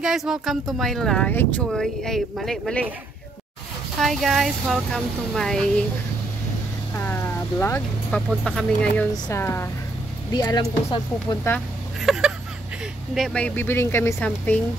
guys, welcome to my live. Ay, choy. Ay, mali, mali. Hi guys, welcome to my uh, vlog. Papunta kami ngayon sa di alam kung saan pupunta. Hindi, may bibiling kami something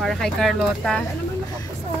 para kay Carlota.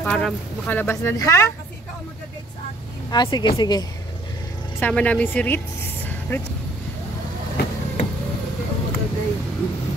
Para makalabas na. Ha? Kasi ikaw ang mag-guide sa akin. Ah, sige, sige. Kasama namin si Ritz. Ritz.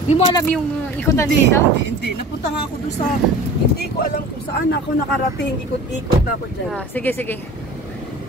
Di mo alam yung uh, ikutan Hindi, dito? hindi, hindi. Napunta nga ako doon sa... Hindi ko alam kung saan ako nakarating. Ikot-ikot ako dyan. Ah, sige, sige.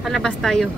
Palabas tayo.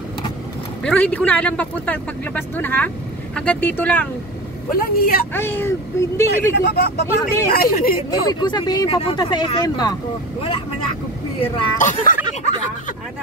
Pero hindi ko na alam papunta paglabas doon ha. Hanggang dito lang. Walang iya. Ay, hindi Ay, ibig. nababa- babae Hindi. tayo nito. Ibig ko sabihin papunta sa SM ba? Wala man akong pira. ano?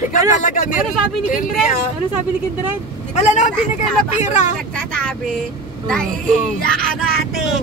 Ikaw Ano, talaga, ano Mary. sabi ni Kindred? Ano sabi ni Kindred? Wala naman binigay na pira. Nagtatabi. Naiiyakan natin.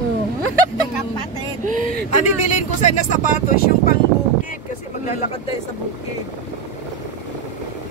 Kapatid. Ang bibilin ko sana sapatos yung pang bukid. Kasi maglalakad tayo sa bukid.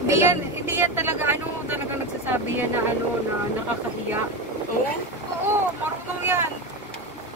Hindi yan, hindi yan talaga ano, talaga nagsasabi yan na ano, na nakakahiya. Oo. Oo, marunong yan.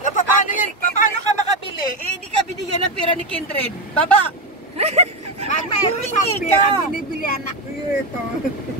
Na, paano yan? Paano ka makabili? Eh, hindi ka binigyan ng pira ni Kindred. Baba! Pag may Humingi isang ka. pira, binibili anak ko ito.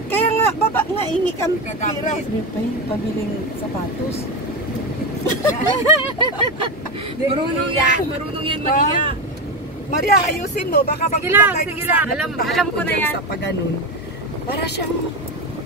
Kaya nga, baba nga, hingi kami pira. Sabi pa yung pabiling sapatos. Marunong yan, marunong yan maniya. Maria, ayusin mo. Baka Sige magpunta lang, sige sa- lang. Alam- alam ko na yan. Sa paganon. Para siyang,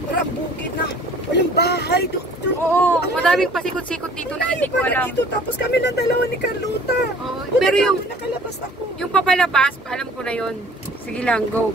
parang bukid na. Walang bahay, doktor. Oo, madaming pasikot-sikot dito na hindi ko alam. dito, tapos kami lang dalawa ni Carlota. Oo, Buti pero yung- nakalabas ako. Yung papalabas, alam ko na yon. Sige lang, go.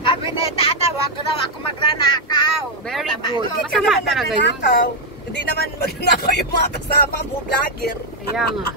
Sabi na tata, wag ko daw ako magranakaw. Very good. Masama talaga yun. magnanakaw. Hindi naman magnanakaw yung mga kasama mo, vlogger. Kaya nga.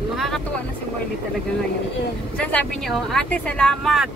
Makakatuwa na si Marley talaga ngayon. Diyan sabi niya, oh, ate, salamat.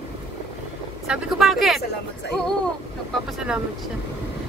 Sabi ko, bakit? Salamat sa iyo. Oo, nagpapasalamat siya.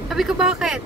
Sabi ko, bakit?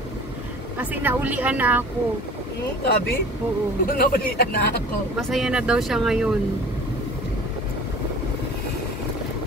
Kasi naulian na ako. Hmm, sabi? Oo. Naulian na ako. Masaya na daw siya ngayon.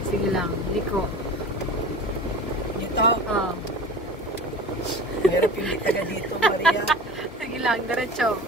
Sige lang, liko. Dito, Oh. mayroon yung taga dito, Maria. Sige lang, diretso.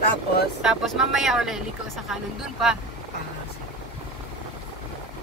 Tapos, Tapos mamaya ulit, liko sa kanan. Dun pa.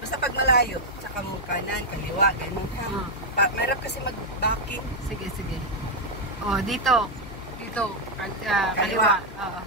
Ah, basta pag malayo, tsaka mo kanan, kaliwa, ganun ha. Ah. Pa, mayroon kasi mag-backing. Sige, sige. Oh, dito. Dito. Kal- ah, kaliwa. Oo.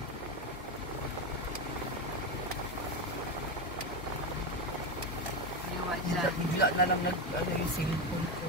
Kaliwa dyan. Bigla na lang nag, ano yung cellphone ko.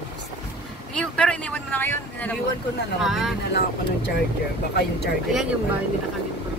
Pero iniwan mo na ngayon. Iniwan ko na lang, Ah. bili na lang ako ng charger. Baka yung charger Ayan yung bahay nila kalipro.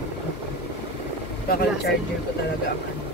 Baka yung charger ko talaga ang ano.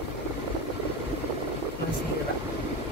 Nasira.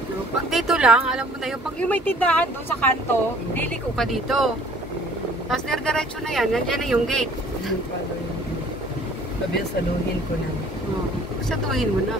No, pag dito lang, alam mo na yun. Pag yung may tindahan doon sa kanto, liliko ka dito. Tapos diretso na yan. Nandiyan na yung gate. Pala yung sabi saluhin ko na. Oh, satuhin mo na.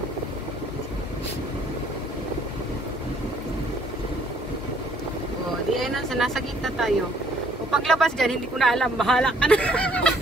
Oh, di ayun na, sa nasa gitna tayo. O paglabas dyan, hindi ko na alam, bahala ka na.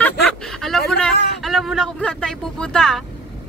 alam mo na, alam mo na kung saan tayo pupunta.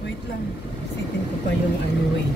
Wait lang. Sitin ko pa yung ano eh.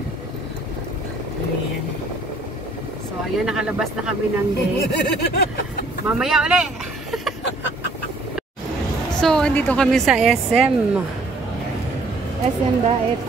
Ayan. So, ayun, nakalabas na kami ng gate. Mamaya uli. so, andito kami sa SM. SM Daet.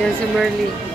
Yan si Merly.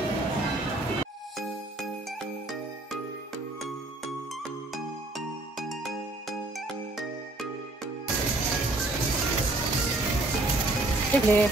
Sige.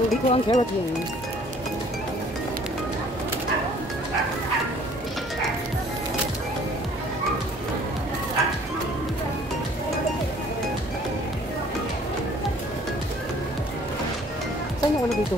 Hindi ko ang carrot yan. Saan yung ano dito?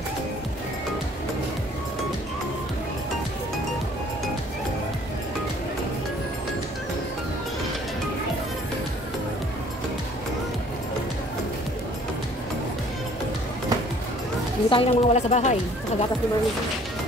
Tayo ng mga wala sa bahay. Sa gatas ni Marley.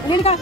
Ano ka?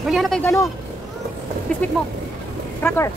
Marley, hanap tayo gano. Biscuit mo. Cracker.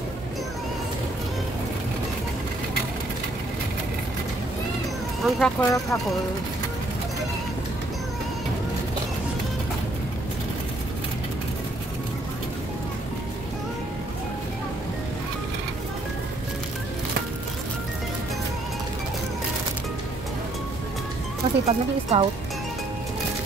Ang cracker, cracker. Kasi pag nag-i-scout,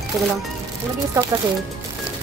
sige lang, pag nag-i-scout kasi,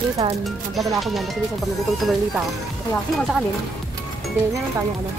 minsan, magdadala ako niyan, kasi minsan pag sa Manilita, kaya sino sa amin, hindi, meron tayo ano,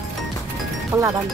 panglaban.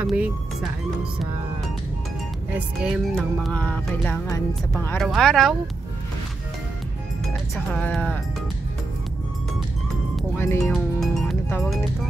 Kami sa ano sa SM ng mga kailangan sa pang-araw-araw. At saka kung ano yung ano tawag nito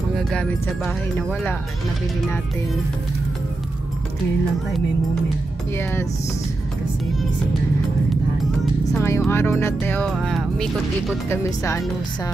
mga gamit sa bahay na wala at nabili natin. Ngayon lang tayo may moment. Yes. Kasi busy na naman tayo. Sa ngayong araw na tayo, ah, umikot-ikot kami sa ano sa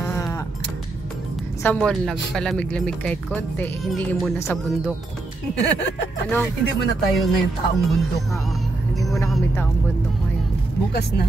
sa mall nagpalamig-lamig kahit konti, hindi muna sa bundok. ano? Hindi mo na tayo ngayon taong bundok. Oo. Hindi muna kami taong bundok ngayon. Bukas na.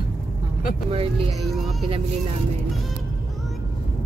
Oh, Merly ay yung mga pinamili namin.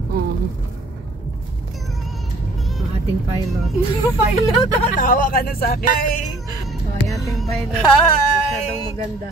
Oo. Ang ating pilot. Pilot, tawa ka na sa akin. Hi! Ay ating pilot. Hi! Masyadong maganda.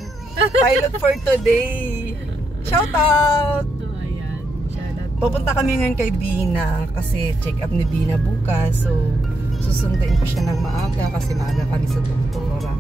Pilot for today. Shout out! So, ayan. Shout out. Pupunta kami ngayon kay Bina kasi check up ni Bina bukas. So, susunduin ko siya ng maaga kasi maaga kami sa doktora.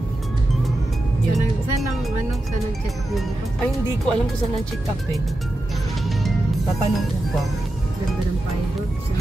So, Yun. nang, saan ang, ano, saan ang check up bukas? Ay, hindi ko alam kung saan ang check up eh. Tatanong ko ba? Ganda ng pilot. So,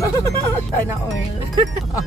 Shana oil.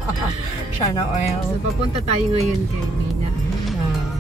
Shana oil. so, papunta tayo ngayon kay Mina. Ah.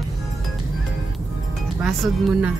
Basod mo na.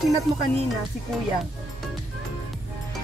Chinat mo kanina, si kuya.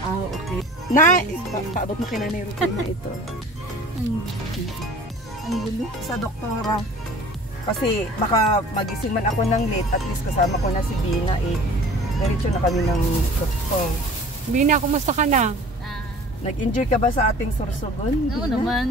Ah, okay. Na, pa- paabot mo kay Nanay Rufina ito. Ang gulo. Sa doktora. Kasi baka magising man ako ng late, at least kasama ko na si Bina eh. Diretso na kami ng doktor. Mina, kumusta ka na? Nag-enjoy ka ba sa ating sorsogon? Oo Bina? naman.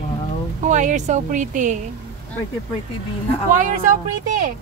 Wow. Why you're so pretty? Pretty, pretty Bina. Why you're so Ah. pretty?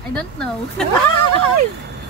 I don't know.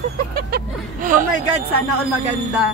Oh my God, sana all maganda.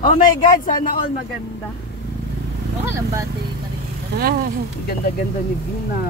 Oh my God, sana all maganda. Okay lang ba, Ate Marita? Ah, Ang Ganda-ganda ni Bina.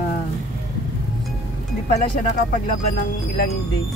Hindi pala siya nakapaglaban ng ilang days.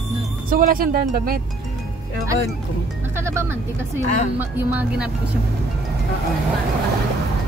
so wala siyang dandamit. Ewan ko. Nakalaba man, di kasi yung, Ah. ma- yung mga ginamit ko siya. Oo.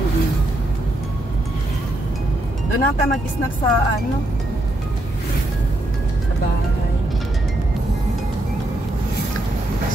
Mhm. Doon na tayo mag-snack sa ano? Sa bahay.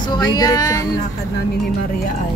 So ang ayan, lakad namin ni Maria ay.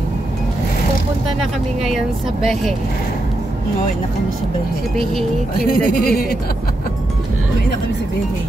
pupunta na kami ngayon sa Behe. Uwi na kami sa Behe. Si Behe Kindergarten. Uwi na kami sa Behe.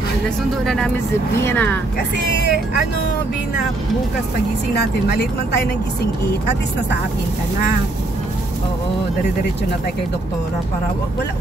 Ah, Nasundo na namin si Bina. Kasi ano, Bina, bukas pagising natin, malit man tayo ng gising 8, at least nasa atin ka na. Oo, dari-diretso na tayo kay doktora para wa- wala,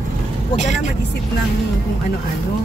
wag ka na mag-isip ng kung ano-ano.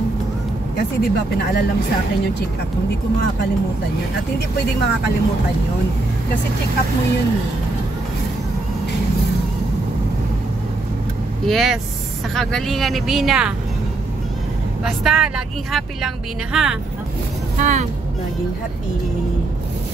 Kasi di ba pinaalala mo sa akin yung check-up mo, hindi ko makakalimutan yun. At hindi pwedeng makakalimutan yun. Kasi check-up mo yun eh. Yes. sa kagalingan ni Bina. Basta, laging happy lang Bina, ha? Ha? Laging happy.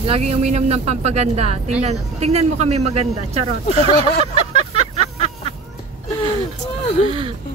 Laging uminom ng pampaganda. Tingnan, tingnan mo kami maganda. Charot.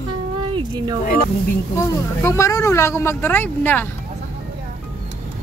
Ginoo. Kung, kung marunong lang ako mag-drive na.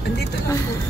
Andito na po.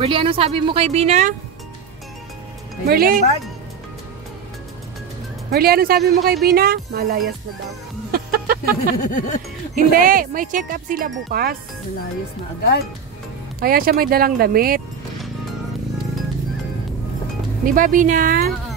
Merly, ano sabi mo kay Bina? Merly? Merly, ano sabi mo kay Bina? Malayas na daw. Hindi, may check-up sila bukas. Malayas na agad. Kaya siya may dalang damit. Di ba, Bina? May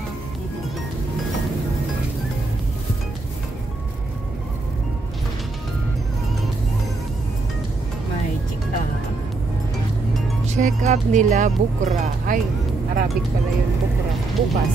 Check-up nila bukra. Ay, Arabic pala yun, bukra. Bukas.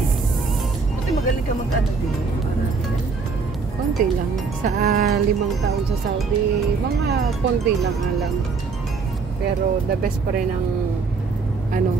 Buti magaling ka mag-ano din. Konti lang. Sa ah, limang taon sa Saudi, mga konti lang alam. Pero the best pa rin ang ano,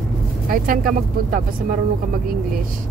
kahit saan ka magpunta, basta marunong ka mag-English.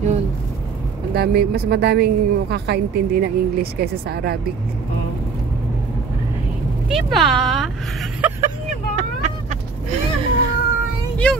Yun. Madami, mas madaming makakaintindi ng English kaysa sa Arabic. Oh. Diba?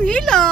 Yung hilo.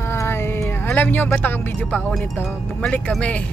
Ay, alam niyo ba't ang video pa ako nito? Bumalik kami.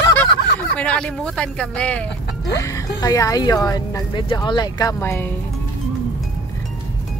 May nakalimutan kami. Kaya ayun, nag-video ulit kami.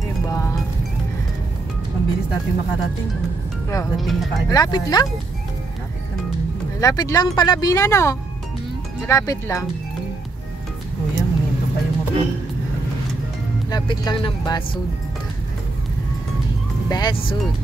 Diba? Ang bilis natin makarating. Oo. Dating na kaagad Lapit tayo. lang. Lapit lang. Lapit lang pala, Bina, no? Lapit lang. Lapit lang ng Basud. Basud.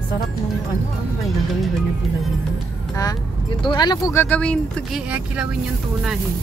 Sarap nung ano, ano ba yung gagawin ba niyo kilawin mo? Ha? Yung tuna, alam ko gagawin, eh, kilawin yung tuna eh.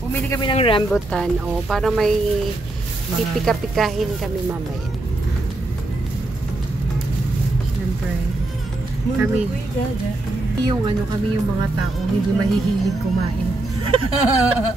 Bumili kami ng rambutan, oh, para may pipika-pikahin kami mamaya. Siyempre. Kami. Yung ano, kami yung mga tao, hindi mahihilig kumain.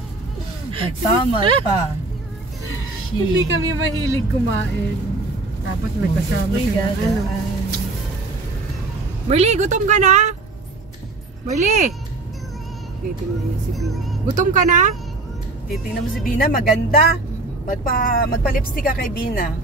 Tama pa. Hindi kami mahilig kumain. Tapos may kasama Ko'y sila. Ano? Marli, gutom ka na? Marli! Titingnan niya si Bina. Gutom ka na? Titingnan mo si Bina, maganda. Magpa, magpa-lipstick ka kay Bina.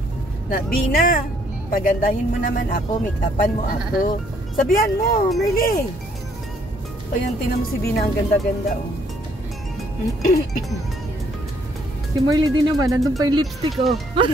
Na, Bina, pagandahin mo naman ako, make-upan mo ako. Sabihan mo, Merly. O yan, tinan mo si Bina, ang ganda-ganda. Oh. Si Marley din naman, nandun pa yung lipstick oh.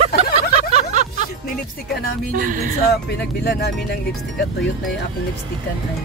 Nilipstick ka namin yun dun sa pinagbila namin ng lipstick at tuyot na yung aking lipstickan ay.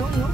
Ito, no?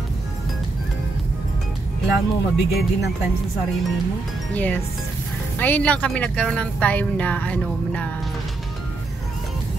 Kailangan mo mabigay din ng time sa sarili mo. Yes. Ngayon lang kami nagkaroon ng time na ano na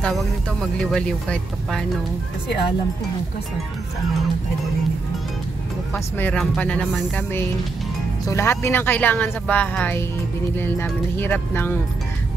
tawag nito magliwaliw kahit papano. Kasi alam ko bukas ah, saan naman tayo nito. Bukas may rampa na naman kami. So lahat din ng kailangan sa bahay, binili na namin. Hirap ng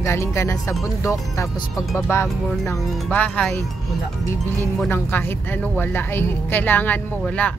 galing ka na sa bundok, tapos pagbaba mo ng bahay, Wala. bibilin mo ng kahit ano, wala. Ay, Oo. kailangan mo, wala.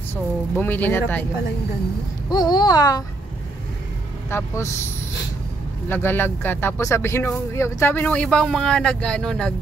So, bumili na Mahirap din tayo. pala yung ganun. Oo ah. Tapos lagalag ka. Tapos sabi nung sabi nung ibang mga nag ano nag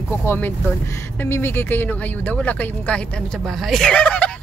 nagko-comment doon, namimigay kayo ng ayuda, wala kayong kahit ano sa bahay.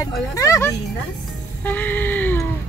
Yan. Wala sardinas.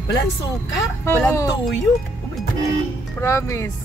Walang suka. Walang Oo. tuyo. Oh my God. Promise.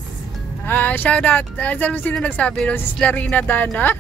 Ah, shout out. Uh, saan mo sino nagsabi no? Si Larina Dana.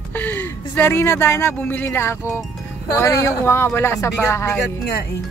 si Larina Dana, bumili na ako. Kung ano yung mga wala sa bahay. bigat-bigat nga eh.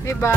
Diba?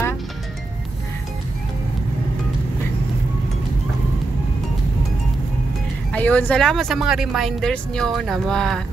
Ayun, salamat sa mga reminders nyo na ma,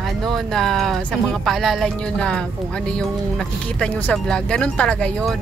ano na sa mga paalala nyo na kung ano yung nakikita nyo sa vlog. Ganun talaga yon.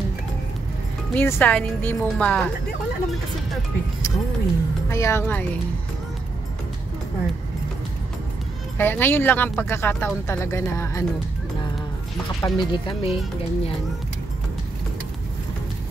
Minsan hindi mo ma Wala, di, wala naman kasi perfect. Eh. kaya nga eh. Perfect. Kaya ngayon lang ang pagkakataon talaga na ano na makapamili kami, ganyan.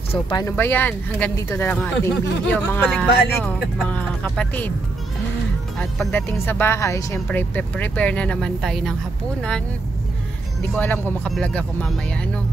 So paano ba 'yan? Hanggang dito na lang ang ating video mga ano, mga kapatid. At pagdating sa bahay, syempre prepare na naman tayo ng hapunan. Hindi ko alam kung makablog ako mamaya ano.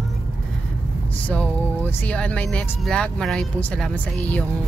So, see you on my next vlog. Marami pong salamat sa iyong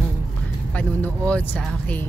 panunood sa aking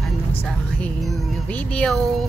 ano sa aking video.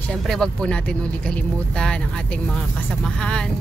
Siyempre, wag po natin uli kalimutan ang ating mga kasamahan.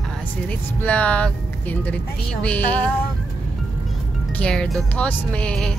Ah, si Ritz Vlog, Kindred TV, Kierdo Tosme,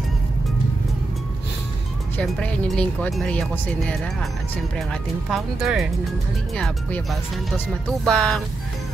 Siyempre, ang yung lingkod, Maria Cosinera. At siyempre, ang ating founder ng Kalingap, Kuya Val Santos Matubang,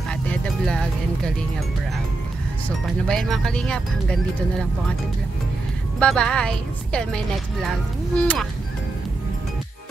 Ate Eda Vlog, and Kalingap Rap. So, paano ba yan mga Kalingap? Hanggang dito na lang po ang ating vlog. Bye-bye! See you in my next vlog. Mwah!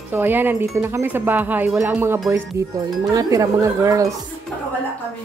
So, ayan, nandito na kami sa bahay. Wala ang mga boys dito. Yung mga tira, mga girls. Nakawala kami.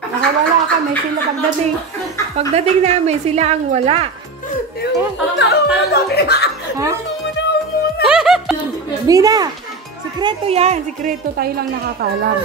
Nakawala kami. Sila pagdating. Pagdating namin, sila ang wala. Ha? Sikreto. Tayo lang nakakaalam.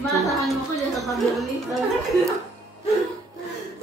Masahan mo ko dyan sa pag-release.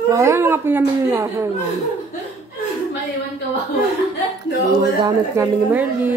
Wala mga pinamililasan yan. Maiwan ka wawa. Yung gamit namin ni Merly.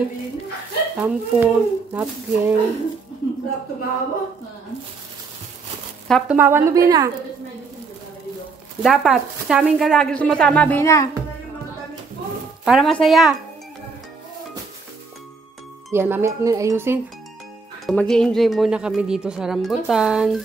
Tampon, napkin. Sarap tumawa. Sarap tumawa no, Bina? Dapat. Sa amin ka lagi sumasama, Bina. Para masaya. Yan, mamaya ko na ayusin. mag enjoy muna kami dito sa rambutan.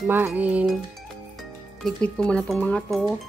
Kumain. Ligpit ko muna tong mga to.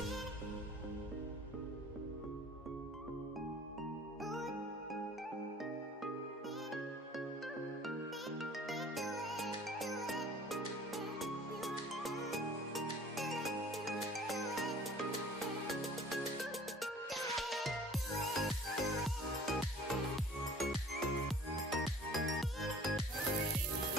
え!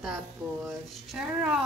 Natapos. Charot!